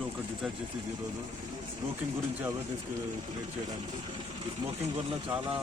గురించి ఒకటి డిసైడ్ చేసేది ఈరోజు స్మోకింగ్ గురించి అవేర్నెస్ క్రియేట్ చేయడానికి. ఈ స్మోకింగ్ వల్ల చాలా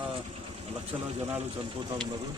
లక్షల జనాలు చనిపోతూ ఉన్నారు.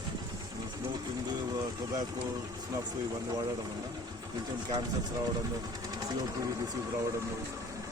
స్మోకింగ్ టొబాకో స్నఫ్ ఇవన్నీ వాడడం వల్ల కొంచెం క్యాన్సర్స్ రావడము సిఓపిడి డిసీజ్ రావడము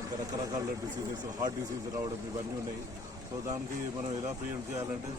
ఇంకా రకరకాల డిసీజెస్ హార్ట్ డిసీజ్ రావడం ఇవన్నీ ఉన్నాయి. సో దానికి మనం ఎలా ప్రివెంట్ చేయాలంటే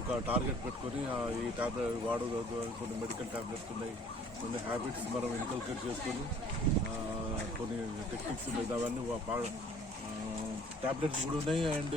ఒక టార్గెట్ పెట్టుకొని ఈ ట్యాబ్లెట్ వాడదు కొన్ని మెడికల్ ట్యాబ్లెట్స్ ఉన్నాయి. కొన్ని హ్యాబిట్స్ మనం ఇన్కల్కేట్ చేసుకొని కొన్ని టెక్నిక్స్ ఉన్నాయి అవన్నీ ట్యాబ్లెట్స్ కూడా ఉన్నాయి అండ్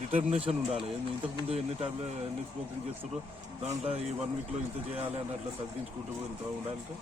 డిటర్మినేషన్ ఉండాలి. ఇంతకుముందు ఎన్ని టాబ్లెట్ ఎన్ని స్మోకింగ్ చేస్తారో దాంట్లో ఈ వన్ వీక్లో ఇంత చేయాలి అన్నట్లు తగ్గించుకుంటూ వెళ్తూ ఉండాలంటే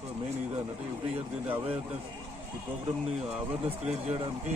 సో మెయిన్ ఇదే అన్నట్టు. ఎవ్రీ ఇయర్ దీన్ని అవేర్నెస్ ఈ ప్రోగ్రామ్ని అవేర్నెస్ క్రియేట్ చేయడానికి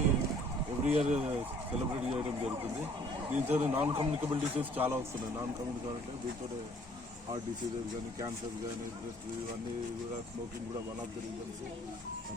ఎవ్రీ ఇయర్ సెలబ్రేట్ చేయడం జరుగుతుంది. దీంతో నాన్ కమ్యూనికబుల్ డిసీజ్ చాలా వస్తున్నాయి. నాన్ కమ్యూనికబుల్ అంటే దీంతో హార్ట్ డిసీజెస్ కానీ క్యాన్సర్ కానీ బ్రెస్ట్ ఇవన్నీ కూడా స్మోకింగ్ కూడా one of the reasons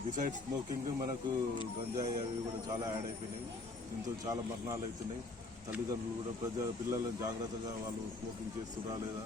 beside smoking మనకు గంజాయి అవి కూడా చాలా యాడ్ అయిపోయినాయి. దీంతో చాలా మరణాలు అవుతున్నాయి. తల్లిదండ్రులు కూడా ప్రజ పిల్లలను జాగ్రత్తగా వాళ్ళు స్మోకింగ్ చేస్తున్నారా లేదా?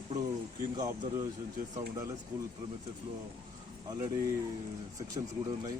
ఎప్పుడు క్లీన్గా అబ్జర్వేషన్ చేస్తూ ఉండాలి. స్కూల్ ప్రమిసెస్లో ఆల్రెడీ సెక్షన్స్ కూడా ఉన్నాయి.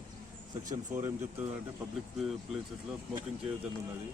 సెక్షన్ ఫోర్ ఏం చెప్తుందంటే పబ్లిక్ ప్లేసెస్లో స్మోకింగ్ చేయొద్దని ఉన్నది.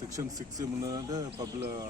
సెక్షన్ సిక్స్ ఏమున్నదంటే పబ్లిక్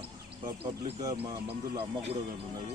పబ్లిక్గా మా మందులు అమ్మకూడదు కూడా ఉన్నది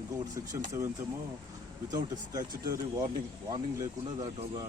ఇంకొకటి సెక్షన్ సెవెన్త్ ఏమో వితౌట్ స్టాచ్యుటరీ వార్నింగ్ వార్నింగ్ లేకుండా దాట్ ఒక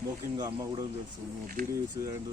స్మోకింగ్ అమ్మకూడదు బీడీస్ అండ్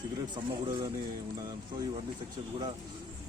సిగరెట్స్ అమ్మకూడదని ఉన్నది సో ఇవన్నీ సెక్షన్ కూడా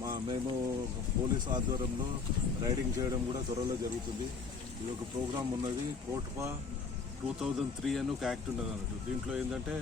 మా మేము పోలీస్ ఆధ్వర్యంలో రైడింగ్ చేయడం కూడా త్వరలో జరుగుతుంది. ఇది ఒక ప్రోగ్రామ్ ఉన్నది కోట్పా టూ థౌజండ్ త్రీ అని ఒక యాక్ట్ ఉన్నది అన్నట్టు దీంట్లో ఏంటంటే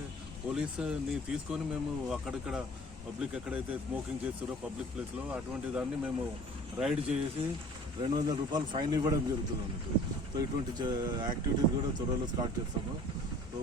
పోలీసుని తీసుకొని మేము అక్కడిక్కడ పబ్లిక్ ఎక్కడైతే స్మోకింగ్ చేస్తారో పబ్లిక్ ప్లేస్లో అటువంటి దాన్ని మేము రైడ్ చేసి రెండు వందల రూపాయలు ఫైన్ ఇవ్వడం జరుగుతుంది. అన్నట్టు సో ఇటువంటి యాక్టివిటీస్ కూడా త్వరలో స్టార్ట్ చేస్తాము. సో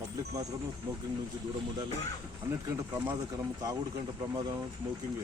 పబ్లిక్ మాత్రం స్మోకింగ్ నుంచి దూరం ఉండాలి. అన్నిటికంటే ప్రమాదకరం తాగుడు కంటే ప్రమాదం smoking.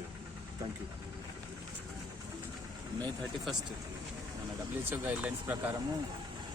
Thank you May thirty first మన డబ్ల్యూహెచ్ఓ గైడ్ లైన్స్ ప్రకారము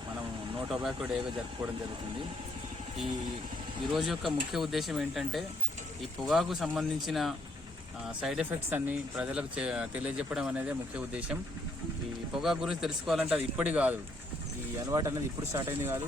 మనం నో టొబాకో డేగా జరుపుకోవడం జరుగుతుంది. ఈ ఈరోజు యొక్క ముఖ్య ఉద్దేశం ఏంటంటే ఈ పొగాకు సంబంధించిన సైడ్ ఎఫెక్ట్స్ అన్ని ప్రజలకు తెలియజెప్పడం అనేది ముఖ్య ఉద్దేశం. ఈ పొగాకు గురించి తెలుసుకోవాలంటే అది ఇప్పటి కాదు. ఈ అలవాటు అనేది ఇప్పుడు స్టార్ట్ అయింది కాదు.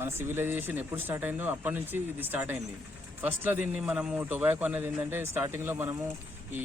మన సివిలైజేషన్ ఎప్పుడు స్టార్ట్ అయిందో అప్పటి నుంచి ఇది స్టార్ట్ అయింది. ఫస్ట్లో దీన్ని మనము టొబాకో అనేది ఏంటంటే స్టార్టింగ్లో మనము ఈ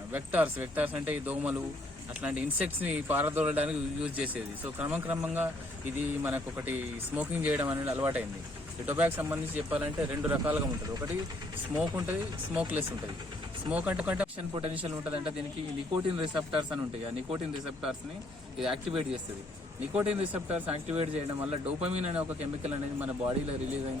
వెక్టార్స్ వెక్టార్స్ అంటే ఈ దోమలు అట్లాంటి ఇన్సెక్ట్స్ని పారదోలడానికి యూజ్ చేసేది. సో క్రమం క్రమంగా ఇది మనకు ఒకటి స్మోకింగ్ చేయడం అనేది అలవాటైంది. ఈ టొబాక్ సంబంధించి చెప్పాలంటే రెండు రకాలుగా ఉంటుంది. ఒకటి స్మోక్ ఉంటుంది స్మోక్లెస్ ఉంటుంది. స్మోక్ అంటే ఒకటి యాక్షన్ పొటెన్షియల్ ఉంటుంది అంటే దీనికి నికోటిన్ రిసెప్టార్స్ అని ఉంటాయి. ఆ నికోటిన్ రిసెప్టార్స్ని ఇది యాక్టివేట్ చేస్తుంది. నికోటిన్ రిసెప్టార్స్ యాక్టివేట్ చేయడం వల్ల డోపమిన్ అనే ఒక కెమికల్ అనేది మన బాడీలో రిలీజ్ అయిన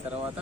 తర్వాత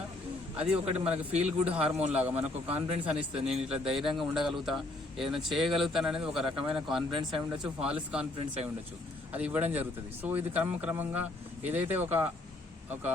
అది ఒకటి మనకు ఫీల్ గుడ్ హార్మోన్ లాగా మనకు కాన్ఫిడెన్స్ అనిస్తుంది నేను ఇట్లా ధైర్యంగా ఉండగలుగుతా ఏదైనా చేయగలుగుతాను అనేది ఒక రకమైన కాన్ఫిడెన్స్ అయి ఉండొచ్చు ఫాల్స్ కాన్ఫిడెన్స్ అయి ఉండొచ్చు. అది ఇవ్వడం జరుగుతుంది. సో ఇది క్రమ క్రమంగా ఏదైతే ఒక ఒక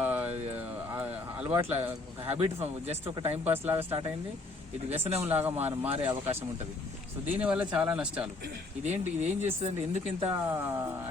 అలవాట్ల ఒక హ్యాబిట్ జస్ట్ ఒక టైం పాస్ లాగా స్టార్ట్ అయింది. ఇది వ్యసనం లాగా మార మారే అవకాశం ఉంటుంది. సో దీనివల్ల చాలా నష్టాలు. ఇదేంటి ఇది ఏం చేస్తుంది అంటే ఎందుకు ఇంత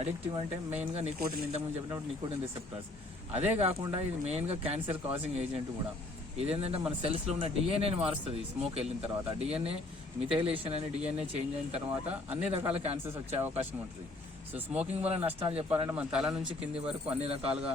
అడిక్టివ్ అంటే మెయిన్గా నికోటిన్ ఇంతకుముందు చెప్పినప్పుడు నికోటిన్ రిసెప్టర్స్ అదే కాకుండా ఇది మెయిన్గా క్యాన్సర్ కాజింగ్ ఏజెంట్ కూడా. ఇదేంటంటే మన సెల్స్లో ఉన్న డిఎన్ఏని మారుస్తుంది స్మోక్ వెళ్ళిన తర్వాత. డిఎన్ఏ మిథైలేషన్ అని డిఎన్ఏ చేంజ్ అయిన తర్వాత అన్ని రకాల క్యాన్సర్స్ వచ్చే అవకాశం ఉంటుంది. సో స్మోకింగ్ వల్ల నష్టాలు చెప్పాలంటే మన తల నుంచి కింది వరకు అన్ని రకాలుగా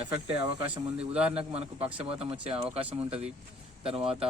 ఎఫెక్ట్ అయ్యే అవకాశం ఉంది. ఉదాహరణకు మనకు పక్షపాతం వచ్చే అవకాశం ఉంటుంది. తర్వాత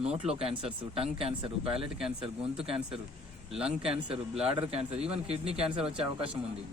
నోట్లో cancers tongue cancer palate cancer గొంతు cancer lung cancer bladder cancer even kidney cancer వచ్చే అవకాశం ఉంది.